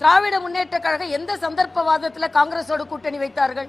திராவிட முன்னேற்ற கழகம் எந்த சந்தர்ப்பவாதத்தில் காங்கிரஸோடு கூட்டணி வைத்தார்கள்?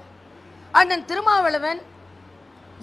அண்ணன் திருமாவளவன்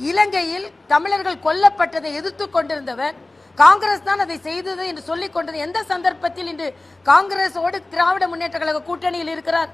இலங்கையில் தமிழர்கள் கொல்லப்பட்டதை எதிர்த்து கொண்டிருந்தவர் காங்கிரஸ் தான் அதை செய்தது என்று சொல்லிக் கொண்டது. எந்த சந்தர்ப்பத்தில் இன்று காங்கிரஸோடு திராவிட முன்னேற்ற கழக கூட்டணியில் இருக்கிறார்?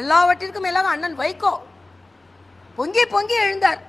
எல்லாவற்றிற்கும் மேலாக அண்ணன் வைகோ பொங்கி பொங்கி எழுந்தார்.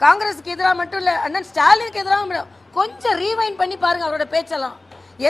காங்கிரஸுக்கு எதிராக மட்டும் இல்லை அண்ணன் ஸ்டாலினுக்கு எதிராக கொஞ்சம் ரீவைண்ட் பண்ணி பாருங்க அவரோட பேச்செல்லாம்.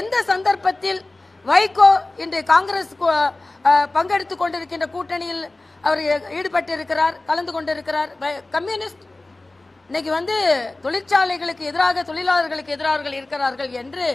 எந்த சந்தர்ப்பத்தில் வைகோ இன்று காங்கிரஸ் பங்கெடுத்து கொண்டிருக்கின்ற கூட்டணியில் அவர் ஈடுபட்டு இருக்கிறார் கலந்து கொண்டிருக்கிறார். வை- கம்யூனிஸ்ட் இன்னைக்கு வந்து தொழிற்சாலைகளுக்கு எதிராக தொழிலாளர்களுக்கு எதிராக இருக்கிறார்கள் என்று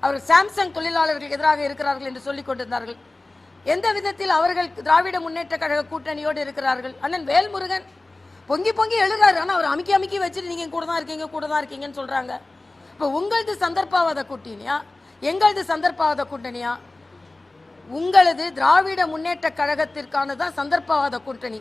அவர் சாம்சங் தொழிலாளர்களுக்கு எதிராக இருக்கிறார்கள் என்று சொல்லிக் கொண்டிருந்தார்கள். எந்த விதத்தில் அவர்கள் திராவிட முன்னேற்ற கழக கூட்டணியோடு இருக்கிறார்கள்? அண்ணன் வேல்முருகன் பொங்கி பொங்கி எழுதுறாரு ஆனால் அவர் அமுக்கி அமுக்கி வச்சுட்டு நீங்கள் கூட தான் இருக்கீங்க கூட தான் இருக்கீங்கன்னு சொல்கிறாங்க இப்போ உங்களது சந்தர்ப்பவாத கூட்டணியா? எங்களது சந்தர்ப்பவாத கூட்டணியா? உங்களது திராவிட முன்னேற்ற கழகத்திற்கான தான் சந்தர்ப்பவாத கூட்டணி.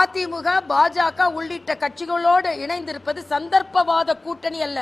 அதிமுக பாஜக உள்ளிட்ட கட்சிகளோடு இணைந்திருப்பது சந்தர்ப்பவாத கூட்டணி அல்ல.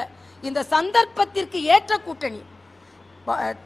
இந்த சந்தர்ப்பத்திற்கு ஏற்ற கூட்டணி.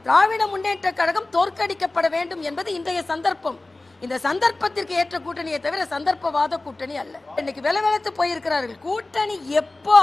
திராவிட முன்னேற்ற கழகம் தோற்கடிக்கப்பட வேண்டும் என்பது இன்றைய சந்தர்ப்பம். இந்த சந்தர்ப்பத்திற்கு ஏற்ற கூட்டணியை தவிர சந்தர்ப்பவாத கூட்டணி அல்ல. இன்னைக்கு விலை வெளுத்து போயிருக்கிறார்கள். கூட்டணி எப்போ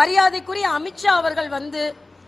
மரியாதைக்குரிய அமித்ஷா அவர்கள் வந்து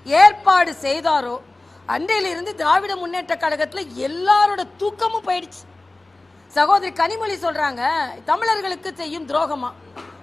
ஏற்பாடு செய்தாரோ அன்றையிலிருந்து திராவிட முன்னேற்ற கழகத்தில் எல்லாரோட தூக்கமும் போயிடுச்சு. சகோதரி கனிமொழி சொல்றாங்க தமிழர்களுக்கு செய்யும் துரோகமா?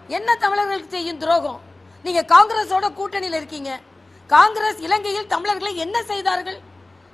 என்ன தமிழர்களுக்கு செய்யும் துரோகம்? நீங்க காங்கிரஸோட கூட்டணியில் இருக்கீங்க. காங்கிரஸ் இலங்கையில் தமிழர்களை என்ன செய்தார்கள்?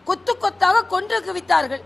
கொத்து கொத்தாக கொன்று குவித்தார்கள்.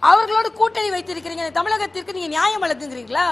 அவர்களோடு கூட்டணி வைத்திருக்கிறீங்க. தமிழகத்திற்கு நீங்க நியாயம் வழங்குகிறீங்களா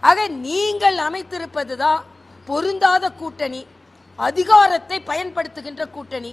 ஆக நீங்கள் அமைத்திருப்பதுதான் பொருந்தாத கூட்டணி. அதிகாரத்தை பயன்படுத்துகின்ற கூட்டணி.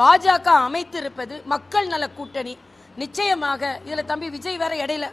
பாஜக அமைத்திருப்பது மக்கள் நல கூட்டணி. நிச்சயமாக இதுல தம்பி விஜய் வேற இடையில.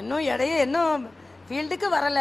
இன்னும் இடைய இன்னும் ஃபீல்டுக்கு வரல.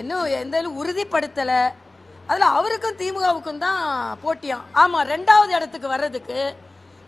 இன்னும் எந்த உறுதிப்படுத்தலை உறுதிப்படுத்தல. அதுல அவருக்கும் திமுகவுக்கும் தான் போட்டியாம் ஆமா ரெண்டாவது இடத்துக்கு வர்றதுக்கு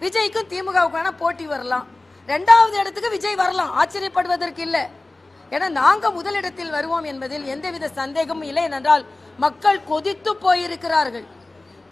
விஜய்க்கும் திமுகவுக்கு போட்டி வரலாம். ரெண்டாவது இடத்துக்கு விஜய் வரலாம். ஆச்சரியப்படுவதற்கு இல்லை. ஏன்னா நாங்கள் முதலிடத்தில் வருவோம் என்பதில் எந்தவித சந்தேகமும் இல்லை ஏனென்றால் மக்கள் கொதித்து போயிருக்கிறார்கள்.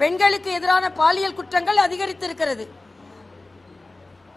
பெண்களுக்கு எதிரான பாலியல் குற்றங்கள் அதிகரித்திருக்கிறது.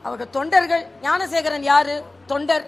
அவர்கள் தொண்டர்கள் ஞானசேகரன் யாரு? தொண்டர்.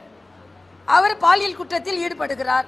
அவர் பாலியல் குற்றத்தில் ஈடுபடுகிறார்.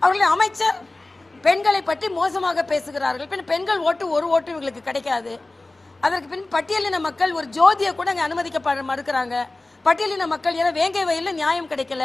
அவர்கள் அமைச்சர் பெண்களை பற்றி மோசமாக பேசுகிறார்கள். பின் பெண்கள் ஓட்டு ஒரு ஓட்டு இவங்களுக்கு கிடைக்காது. அதற்கு பின் பட்டியலின மக்கள் ஒரு ஜோதியை கூட அங்கே அனுமதிக்கப்பட மறுக்கிறாங்க. பட்டியலின மக்கள் ஏன்னா வேங்கை வயலில் நியாயம் கிடைக்கல.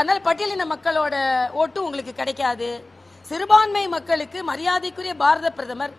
அதனால பட்டியலின மக்களோட ஓட்டு உங்களுக்கு கிடைக்காது. சிறுபான்மை மக்களுக்கு மரியாதைக்குரிய பாரத பிரதமர்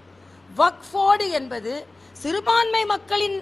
வக்ஃபோர்டு என்பது சிறுபான்மை மக்களின்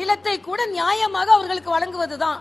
நிலத்தை கூட நியாயமாக அவர்களுக்கு வழங்குவது தான்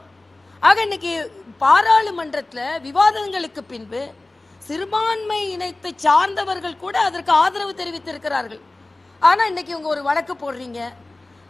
ஆக இன்னைக்கு பாராளுமன்றத்தில் விவாதங்களுக்கு பின்பு சிறுபான்மை இனத்தை சார்ந்தவர்கள் கூட அதற்கு ஆதரவு தெரிவித்திருக்கிறார்கள். ஆனால் இன்னைக்கு இவங்க ஒரு வழக்கு போடுறீங்க.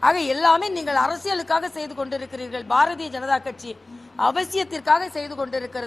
ஆக எல்லாமே நீங்கள் அரசியலுக்காக செய்து கொண்டிருக்கிறீர்கள். பாரதிய ஜனதா கட்சி அவசியத்திற்காக செய்து கொண்டிருக்கிறது.